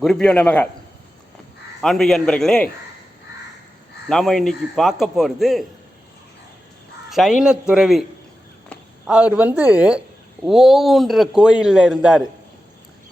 குருபியோ நமக. ஆன்மீக அன்பர்களே நாம் இன்றைக்கி பார்க்க போகிறது சைன துறவி. அவர் வந்து ஓவுன்ற கோயிலில் இருந்தார்.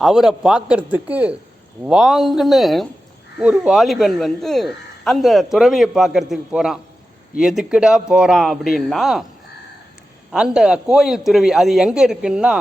அவரை பார்க்குறதுக்கு வாங்குன்னு ஒரு வாலிபன் வந்து அந்த துறவியை பார்க்கறதுக்கு போகிறான் எதுக்குடா போகிறான் அப்படின்னா அந்த கோயில் துறவி அது எங்கே இருக்குன்னா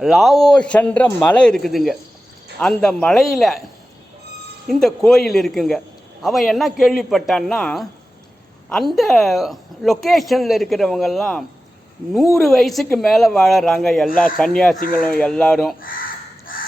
லாவோஷன்ற மலை இருக்குதுங்க. அந்த மலையில் இந்த கோயில் இருக்குங்க. அவன் என்ன கேள்விப்பட்டான்னா அந்த லொக்கேஷனில் இருக்கிறவங்கெல்லாம் நூறு வயசுக்கு மேலே வாழறாங்க எல்லா சன்னியாசிங்களும் எல்லாரும்.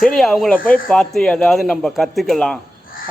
சரி அவங்கள போய் பார்த்து ஏதாவது நம்ம கற்றுக்கலாம்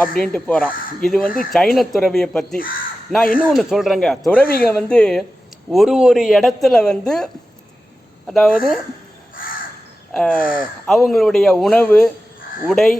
அப்படின்ட்டு போகிறான் இது வந்து சைன துறவியை பற்றி நான் இன்னும் ஒன்று சொல்கிறேங்க துறவிங்க வந்து ஒரு ஒரு இடத்துல வந்து அதாவது அவங்களுடைய உணவு உடை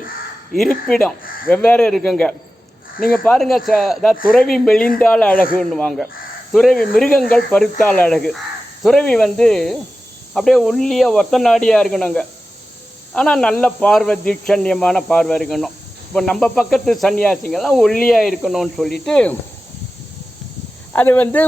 இருப்பிடம் வெவ்வேறு இருக்குங்க. நீங்கள் பாருங்கள் ச அதாவது துறவி மெலிந்தால் அழகுன்னுவாங்க. துறவி மிருகங்கள் பருத்தால் அழகு. துறவி வந்து அப்படியே ஒல்லியாக ஒத்த நாடியாக இருக்கணுங்க. ஆனால் நல்ல பார்வை தீட்சண்யமான பார்வை இருக்கணும். இப்போ நம்ம பக்கத்து சன்னியாசிங்கெல்லாம் ஒல்லியாக இருக்கணும்னு சொல்லிட்டு அது வந்து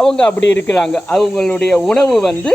அவங்க அப்படி இருக்கிறாங்க. அவங்களுடைய உணவு வந்து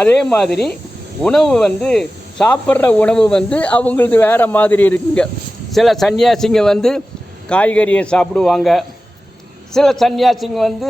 அதே மாதிரி உணவு வந்து சாப்பிட்ற உணவு வந்து அவங்களது வேறு மாதிரி இருக்குங்க. சில சன்னியாசிங்க வந்து காய்கறியை சாப்பிடுவாங்க. சில சன்னியாசிங்க வந்து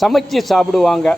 சமைச்சு சாப்பிடுவாங்க.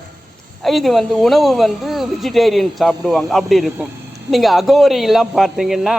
இது வந்து உணவு வந்து வெஜிடேரியன் சாப்பிடுவாங்க. அப்படி இருக்கும். நீங்கள் அகோரியெல்லாம் பார்த்தீங்கன்னா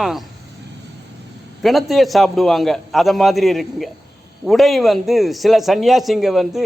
பிணத்தையே சாப்பிடுவாங்க. அதை மாதிரி இருக்குங்க. உடை வந்து சில சன்னியாசிங்க வந்து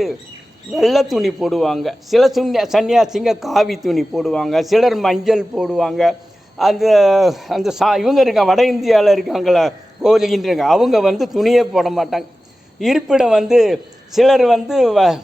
வெள்ளை துணி போடுவாங்க. சில சுன்னியா சன்னியாசிங்க காவி துணி போடுவாங்க. சிலர் மஞ்சள் போடுவாங்க. அந்த அந்த சா இவங்க இருக்காங்க வட இந்தியாவில் இருக்காங்கள கோவிலுக்கின்றாங்க அவங்க வந்து துணியே போட மாட்டாங்க. இருப்பிடம் வந்து சிலர் வந்து வ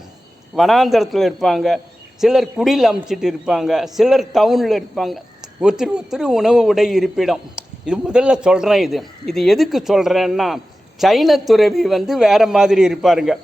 வனாந்தரத்தில் இருப்பாங்க. சிலர் குடியில் அமைச்சிட்டு இருப்பாங்க. சிலர் டவுனில் இருப்பாங்க. ஒருத்தர் ஒருத்தர் உணவு உடை இருப்பிடம். இது முதல்ல சொல்கிறேன் இது. இது எதுக்கு சொல்கிறேன்னா சைன துறவி வந்து வேறு மாதிரி இருப்பாருங்க.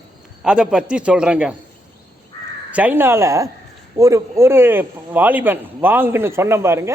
அதை பற்றி சொல்கிறேங்க சைனாவில் ஒரு ஒரு வாலிபன் வாங்குன்னு சொன்ன பாருங்க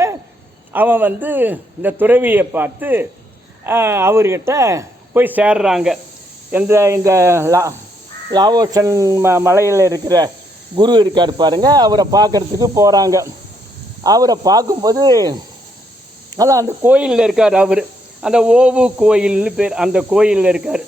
அவன் வந்து இந்த துறவியை பார்த்து அவர்கிட்ட போய் சேர்றாங்க. இந்த இந்த லா லாவோஷன் ம மலையில் இருக்கிற குரு இருக்கார் பாருங்கள் அவரை பார்க்குறதுக்கு போகிறாங்க அவரை பார்க்கும்போது அதான் அந்த கோயிலில் இருக்கார் அவர். அந்த ஓவு கோயில்னு பேர் அந்த கோயிலில் இருக்கார்.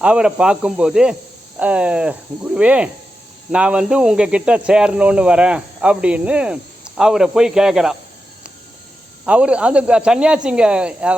அவரை பார்க்கும்போது குருவே நான் வந்து உங்ககிட்ட சேரணும்னு வரேன் அப்படின்னு அவரை போய் கேட்குறான் அவர் அந்த சன்னியாசிங்க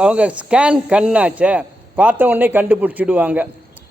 அவங்க ஸ்கேன் கண்ணாச்சே பார்த்த உடனே கண்டுபிடிச்சிடுவாங்க.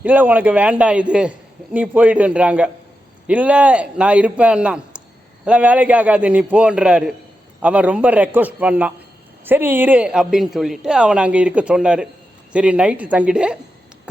இல்லை உனக்கு வேண்டாம் இது நீ போயிடுன்றாங்க. இல்லை நான் இருப்பேன்னா எல்லாம் வேலைக்கு ஆகாது நீ போன்றாரு. அவன் ரொம்ப ரெக்வஸ்ட் பண்ணான். சரி இரு அப்படின்னு சொல்லிட்டு அவன் அங்கே இருக்க சொன்னார். சரி நைட்டு தங்கிடு.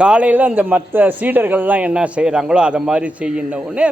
காலையில் அந்த மற்ற சீடர்கள்லாம் என்ன செய்கிறாங்களோ அதை மாதிரி செய்யணுன்னு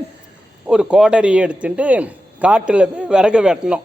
ஒரு கோடரி எடுத்துட்டு காட்டில் போய் விறகு வெட்டணும்.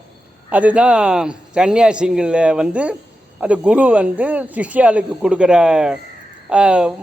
அதுதான் சன்னியாசிங்களில் வந்து அது குரு வந்து சிஷ்யாளுக்கு கொடுக்குற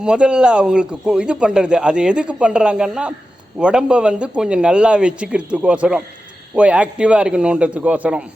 முதல்ல அவங்களுக்கு கு- இது பண்ணுறது அது எதுக்கு பண்ணுறாங்கன்னா உடம்பை வந்து கொஞ்சம் நல்லா வச்சுக்கிறதுக்கோசரம் ஓ ஆக்டிவாக இருக்கணுன்றதுக்கோசரம்.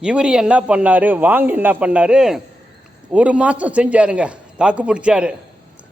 இவர் என்ன பண்ணார் வாங்கி என்ன பண்ணார் ஒரு மாதம் செஞ்சாருங்க. தாக்கு பிடிச்சாரு.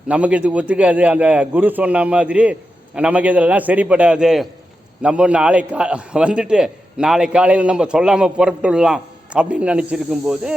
நமக்கு இது ஒத்துக்காது. அந்த குரு சொன்ன மாதிரி நமக்கு இதெல்லாம் சரிப்படாது. நம்ம நாளை கா வந்துட்டு நாளை காலையில் நம்ம சொல்லாமல் புறப்பட்டுடலாம் அப்படின்னு நினச்சிருக்கும்போது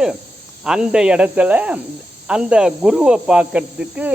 அந்த இடத்துல அந்த குருவை பார்க்கறதுக்கு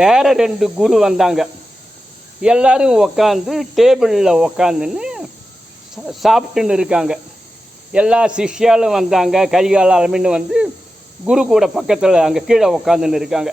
வேறு ரெண்டு குரு வந்தாங்க. எல்லோரும் உக்காந்து டேபிளில் உக்காந்துன்னு சாப்பிட்டுன்னு இருக்காங்க. எல்லா சிஷ்யாலும் வந்தாங்க கைகால அலமின்னு வந்து குரு கூட பக்கத்தில் அங்கே கீழே உக்காந்துன்னு இருக்காங்க.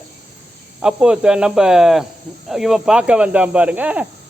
அப்போது நம்ம இவன் பார்க்க வந்தான் பாருங்க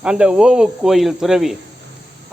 அந்த ஓவு கோயில் துறவி.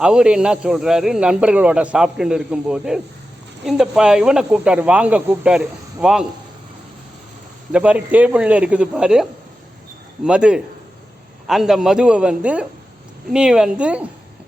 அவர் என்ன சொல்கிறாரு நண்பர்களோட சாப்பிட்டுன்னு இருக்கும்போது இந்த ப இவனை கூப்பிட்டாரு வாங்க கூப்பிட்டாரு. வாங். இந்த மாதிரி டேபிளில் இருக்குது பாரு மது. அந்த மதுவை வந்து நீ வந்து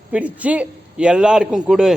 பிரித்து எல்லாருக்கும் கொடு.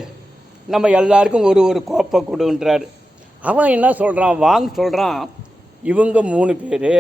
நம்ம எல்லாருக்கும் ஒரு ஒரு கோப்பை கொடுன்றாரு. அவன் என்ன சொல்கிறான் வாங் சொல்கிறான் இவங்க மூணு பேர்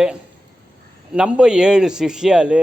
நம்ம ஏழு சிஷ்யாலு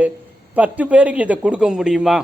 பத்து பேருக்கு இதை கொடுக்க முடியுமா?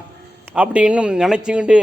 அப்படின்னு நினச்சிக்கிட்டு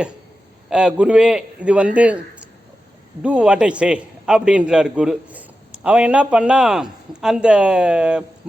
குருவே இது வந்து டூ வாட் ஐ சே அப்படின்றார் குரு. அவன் என்ன பண்ணால் அந்த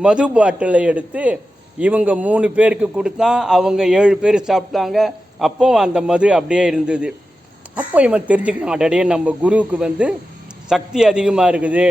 மது பாட்டிலை எடுத்து இவங்க மூணு பேருக்கு கொடுத்தான் அவங்க ஏழு பேர் சாப்பிட்டாங்க. அப்போ அந்த மது அப்படியே இருந்தது. அப்போ இவன் தெரிஞ்சுக்கணும் அடடே நம்ம குருவுக்கு வந்து சக்தி அதிகமாக இருக்குது.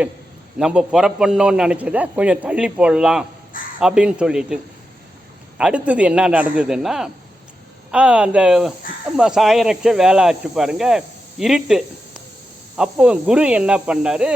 நம்ம புறப்படணும்னு நினச்சதை கொஞ்சம் தள்ளி போடலாம். அப்படின்னு சொல்லிட்டு. அடுத்தது என்ன நடந்ததுன்னா அந்த சாயரட்ச வேலை ஆச்சு பாருங்க இருட்டு. அப்போ குரு என்ன பண்ணார்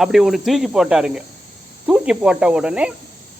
அப்படி ஒன்று தூக்கி போட்டாருங்க. தூக்கி போட்ட உடனே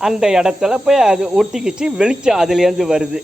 அந்த இடத்துல போய் அது ஒட்டிக்கிச்சு வெளிச்சம் அதுலேருந்து வருது.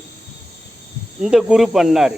இந்த குரு பண்ணார்.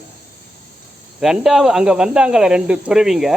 ரெண்டாவது அங்கே வந்தாங்கள ரெண்டு துறவிங்க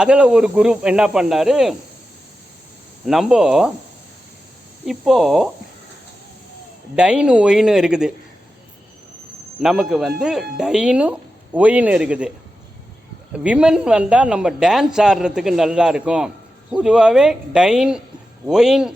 அதில் ஒரு குரு என்ன பண்ணார் நம்ம இப்போது டைனு ஒயின்னு இருக்குது. நமக்கு வந்து டைனு ஒயின்னு இருக்குது. விமன் வந்தால் நம்ம டான்ஸ் ஆடுறதுக்கு நல்லா இருக்கும். பொதுவாகவே டைன் ஒயின்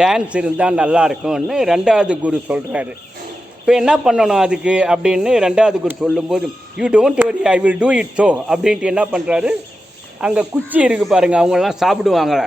டான்ஸ் இருந்தால் நல்லாயிருக்கும்னு ரெண்டாவது குரு சொல்கிறாரு இப்போ என்ன பண்ணணும் அதுக்கு? அப்படின்னு ரெண்டாவது குரு சொல்லும்போது you don't worry I will do it so அப்படின்ட்டு என்ன பண்ணுறாரு அங்கே குச்சி இருக்குது பாருங்கள் அவங்கெல்லாம் சாப்பிடுவாங்களே.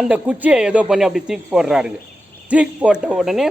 அந்த குச்சியை ஏதோ பண்ணி அப்படி தூக்கி போடுறாருங்க. தூக்கி போட்ட உடனே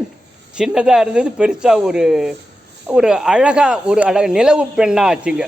சின்னதாக இருந்தது பெருசாக ஒரு ஒரு அழகாக ஒரு அழக நிலவு பெண்ணாக ஆச்சுங்க.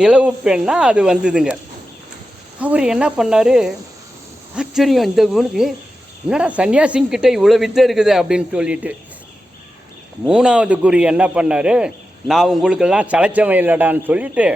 நிலவு பெண்ணாக அது வந்ததுங்க. அவர் என்ன பண்ணார்? ஆச்சரியம் இந்த குருக்கு என்னடா சன்னியாசிங்கிட்ட இவ்வளோ வித்தை இருக்குது? அப்படின்னு சொல்லிட்டு. மூணாவது குரு என்ன பண்ணார்? நான் உங்களுக்கெல்லாம் சளைச்சவன் இல்லைடான்னு சொல்லிவிட்டு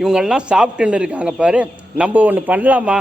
இவங்கெல்லாம் சாப்பிட்டுன்னு இருக்காங்க பாரு நம்ம ஒன்று பண்ணலாமா?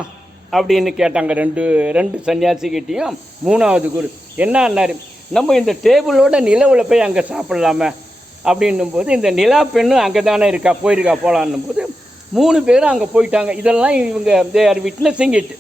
அப்படின்னு கேட்டாங்க ரெண்டு ரெண்டு சன்னியாசிக்கிட்டேயும் மூணாவது குரு. என்னன்னாரு? நம்ம இந்த டேபிளோட நிலவில் போய் அங்கே சாப்பிட்லாமே. அப்படின்னும் போது இந்த நிலா பெண்ணும் அங்கே தானே இருக்கா போயிருக்கா போகலான்னும் போது மூணு பேரும் அங்கே போயிட்டாங்க. இதெல்லாம் இவங்க தே ஆர் விட்னஸிங் இட்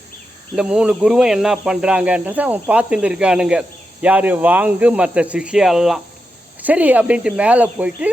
இந்த மூணு குருவும் என்ன பண்ணுறாங்கன்றதை அவன் பார்த்துட்டு இருக்கானுங்க. யார்? வாங்கு மற்ற சிஷ்யெல்லாம் சரி அப்படின்ட்டு மேலே போயிட்டு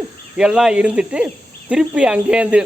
எல்லாம் இருந்துட்டு திருப்பி அங்கேருந்து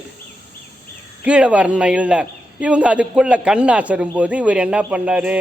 கீழே வரணும் இல்லை. இவங்க அதுக்குள்ளே கண் அசரும் போது இவர் என்ன பண்ணார்?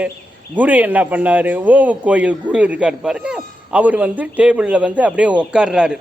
குரு என்ன பண்ணார்? ஓவு கோயில் குரு இருக்கார் பாருங்க. அவர் வந்து டேபிளில் வந்து அப்படியே உக்காடுறாரு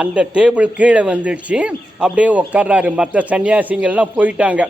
அந்த டேபிள் கீழே வந்துடுச்சு அப்படியே உக்காடுறாரு மற்ற சன்னியாசிங்கள்லாம் போயிட்டாங்க.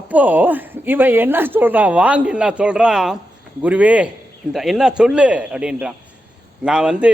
அப்போது இவன் என்ன சொல்கிறான் வாங்க என்ன சொல்கிறான் குருவே என்றான் என்ன சொல்லு? அப்படின்றான். நான் வந்து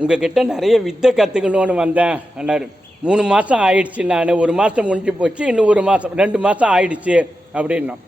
உங்ககிட்ட நிறைய வித்தை கற்றுக்கணும்னு வந்தேன் அண்ணாரு மூணு மாதம் ஆயிடுச்சு நான் ஒரு மாதம் முடிஞ்சு போச்சு இன்னும் ஒரு மாதம் ரெண்டு மாதம் ஆயிடுச்சு அப்படின்னோம்.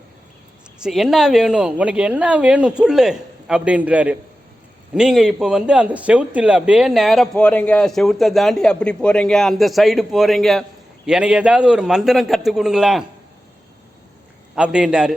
சரி என்ன வேணும்? உனக்கு என்ன வேணும் சொல்லு அப்படின்றாரு. நீங்கள் இப்போ வந்து அந்த செவுத்தில் அப்படியே நேராக போகிறீங்க செவுத்தை தாண்டி அப்படி போகிறீங்க அந்த சைடு போகிறீங்க எனக்கு ஏதாவது ஒரு மந்திரம் கற்றுக் கொடுங்களேன் அப்படின்னாரு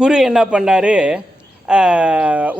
குரு என்ன பண்ணார்?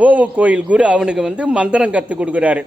ஓவு கோயில் குரு அவனுக்கு வந்து மந்திரம் கற்றுக் கொடுக்குறாரு.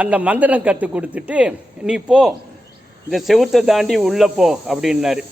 அந்த மந்திரம் கற்றுக் கொடுத்துட்டு நீ போ இந்த செவுத்தை தாண்டி உள்ளே போ அப்படின்னாரு.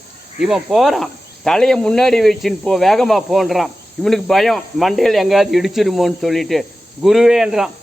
இவன் போகிறான் தலையை முன்னாடி வச்சுன்னு போ வேகமாக போன்றான். இவனுக்கு பயம் மண்டையில் எங்கேயாவது இடிச்சிருமோன்னு சொல்லிட்டு. குருவேன்றான்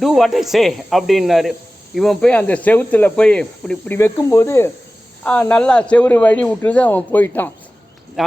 டூ வாட் ஐ சே அப்படின்னாரு. இவன் போய் அந்த செவுத்தில் போய் இப்படி இப்படி வைக்கும்போது நல்லா செவுரு வழி விட்டுது அவன் போயிட்டான். ஆ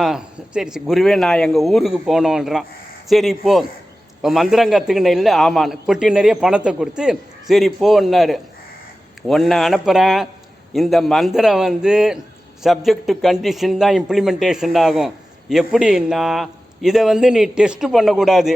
சரி சரி குருவே நான் எங்கள் ஊருக்கு போனோன்றான். சரி போ. இப்போ மந்திரம் கற்றுக்கின இல்லை ஆமான்னு. பொட்டி நிறைய பணத்தை கொடுத்து சரி போன்னாரு. ஒன்றை அனுப்புகிறேன் இந்த மந்திரம் வந்து சப்ஜெக்ட் டு கண்டிஷன் தான் இம்ப்ளிமெண்டேஷன் ஆகும். எப்படின்னா இதை வந்து நீ டெஸ்ட் பண்ணக்கூடாது.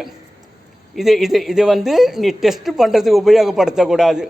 இது இது இது வந்து நீ டெஸ்ட் பண்ணுறதுக்கு உபயோகப்படுத்தக்கூடாது.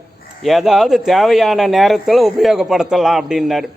ஏதாவது தேவையான நேரத்தில் உபயோகப்படுத்தலாம் அப்படின்னாரு.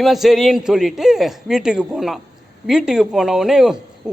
இவன் சரின்னு சொல்லிட்டு வீட்டுக்கு போனான். வீட்டுக்கு போன உடனே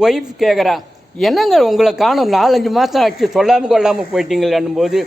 ஒய்ஃப் கேட்குறா என்னங்க உங்களை காணும்? நாலஞ்சு மாதம் ஆச்சு சொல்லாமல் கொள்ளாமல் போயிட்டீங்களேன்னும் போது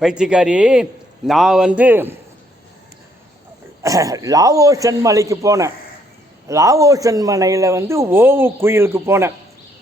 பைத்தியக்காரி நான் வந்து லாவோஷன் மலைக்கு போனேன். லாவோஷன் மலையில் வந்து ஓவு கோயிலுக்கு போனேன்.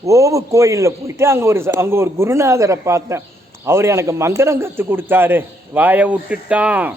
ஓவு கோயிலில் போயிட்டு அங்கே ஒரு அங்கே ஒரு குருநாதரை பார்த்தேன். அவர் எனக்கு மந்திரம் கற்றுக் கொடுத்தாரு. வாயை விட்டுட்டான்.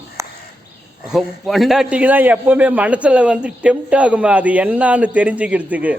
பொண்டாட்டிக்கு தான் எப்போவுமே மனசில் வந்து டெம்ட் ஆகுமா? அது என்னான்னு தெரிஞ்சுக்கிறதுக்கு.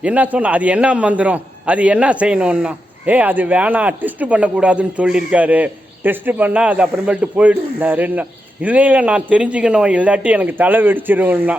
என்ன சொன்ன அது என்ன மந்திரம்? அது என்ன செய்யணும்னா? ஏ அது வேணாம் டெஸ்ட்டு பண்ணக்கூடாதுன்னு சொல்லியிருக்காரு. டெஸ்ட்டு பண்ணால் அது அப்புறமேட்டு போயிடும்னாருன்னு. இல்லை நான் தெரிஞ்சுக்கணும் இல்லாட்டி எனக்கு தலை வெடிச்சிருவேன்னா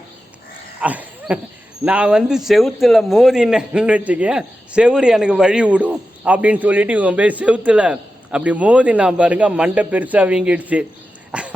நான் வந்து செவுத்தில் மோதினேன்னு வச்சுக்கேன் செவுரு எனக்கு வழி விடும் அப்படின்னு சொல்லிட்டு இவன் போய் செவுத்தில் அப்படி மோதி நான் பாருங்க மண்டை பெருசாக வீங்கிடுச்சு.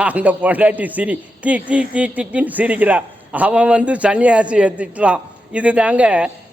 அந்த பொண்டாட்டி சிரி கீ கீ கீ கிக்கின்னு சிரிக்கிறான் அவன் வந்து சன்னியாசியை திட்டுறான். இது தாங்க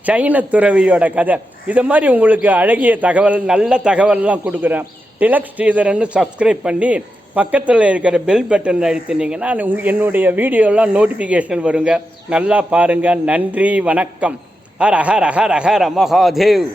சைன துறவியோட கதை. இது மாதிரி உங்களுக்கு அழகிய தகவல் நல்ல தகவல்லாம் கொடுக்குறேன். டிலக்ஸ் ஸ்ரீதரன்னு சப்ஸ்கிரைப் பண்ணி பக்கத்தில் இருக்கிற பெல் பட்டன் அழுத்தினீங்கன்னா உங் என்னுடைய வீடியோலாம் நோட்டிஃபிகேஷன் வருங்க. நல்லா பாருங்கள் நன்றி வணக்கம். ஹர ஹர ஹர ஹர மகாதேவ்.